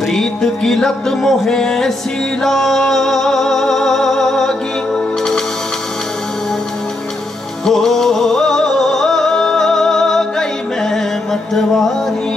प्रीत की लत मोहे सिलागी हो गई मैं मतवारी।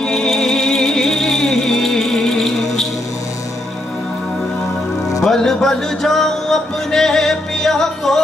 बल बल जाऊँ अपने पिया को।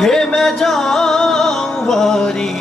हे मैं जाऊँ वारी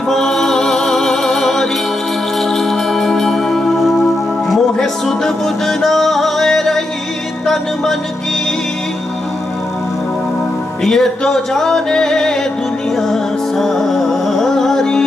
वारी। मोहे सुध बुध नाए रही तन मन की। ये तो जाने दुनिया सारी।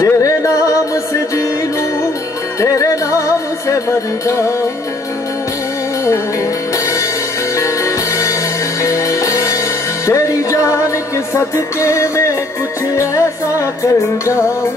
तेरे नाम से जी लूँ तेरे नाम से मर जाऊँ। सदके में कुछ ऐसा कर जाऊँ।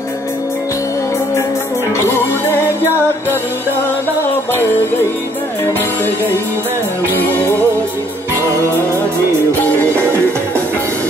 तूने क्या कर डाला? मर गई मैं, मर गई मैं वो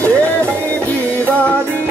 तेरी दीवानी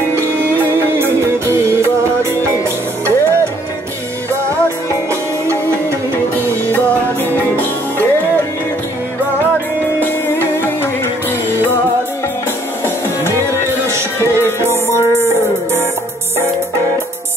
दीवानी, तेरी दीवानी दीवानी।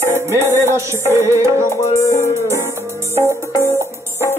मेरे रश के कमर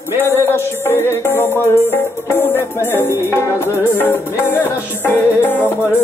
मेरे रश के कमर तूने पहली नज़र। मेरे रश के कमर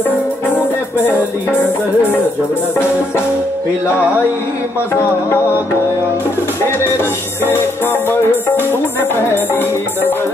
तूने पहली नज़र। जब नज़र पिलाई मज़ा गया। मेरे रश के कमर तूने पहली नज़र।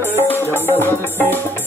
जब नज़र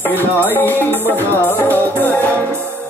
पिलाई मज़ा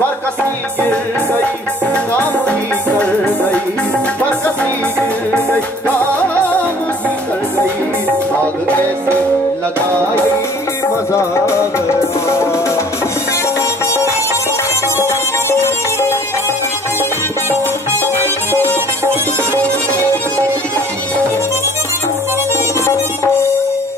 बरकसी गिर गई काम ही कर गई बरकसी गिर गई काम ही कर गई। आग कैसे लगाई मज़ा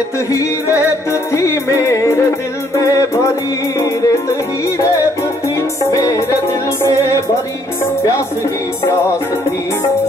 रेत ही रेत थी, मेरे दिल में भरी रेत ही रेत थी, मेरे दिल में भरी प्यास ही प्यास थी,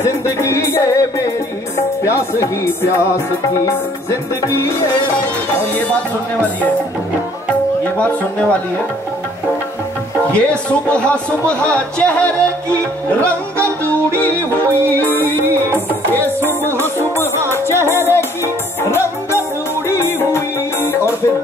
ज़िंदगी ये मेरी प्यास ही प्यास थी, ज़िंदगी ये और ये बात सुनने वाली है, ये बात सुनने वाली है। ये सुबह सुबह चेहरे की रंगत उड़ी हुई, ये सुबह फिर।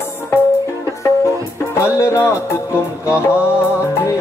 कल रात तुम कहा थे?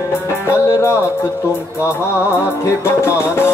कल रात तुम कहा थे? बताना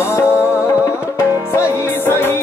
सही सही।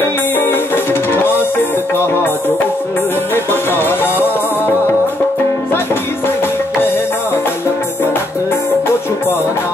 कासिद कहा जो उसने बताना सही सही। कहना गलत गलत को छुपाना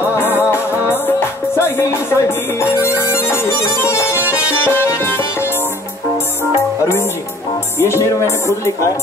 सही सही। अरविंद जी, ये शेर मैंने खुद लिखा है।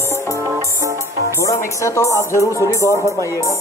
थोड़ा मिक्स है तो आप ज़रूर सुनिए, गौर फरमाइएगा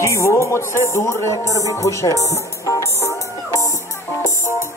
कि वो मुझसे दूर रहकर भी खुश है।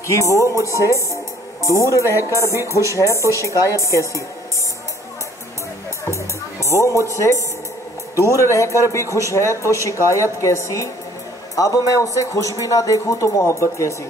कि वो मुझसे दूर रहकर भी खुश है तो शिकायत कैसी? वो मुझसे दूर रहकर भी खुश है तो शिकायत कैसी? अब मैं उसे खुश भी ना देखूँ तो मोहब्बत कैसी?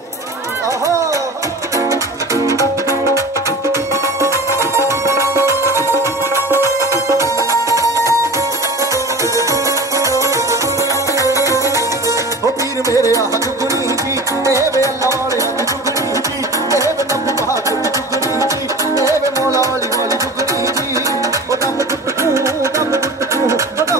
मेरे आह जुगनी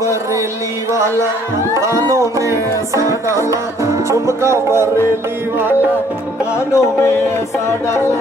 बरेली वाला कानों में ऐसा डाला। झुमका बरेली वाला कानों में ऐसा डाला।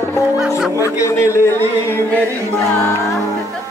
झुमके ने ले ली मेरी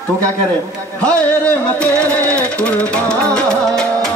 तो क्या कह रहे हाय रे मैं तेरे कुर्बान।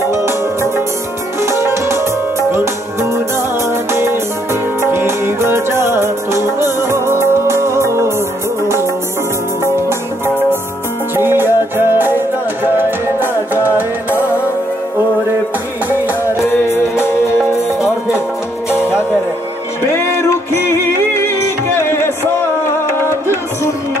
Сунна.